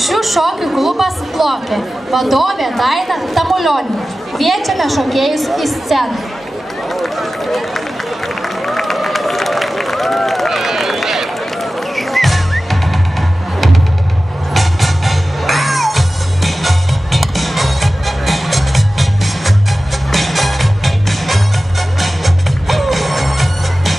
Kuršių šokių klubas Plokė, vadovė Daina Tamulionių. Kviečiame šokėjus į sceną.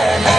Yeah.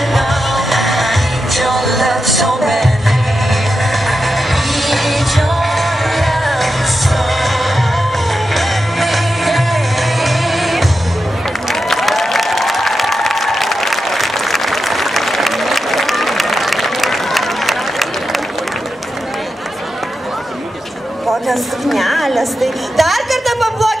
ten suknelės tai dar kartą paplokim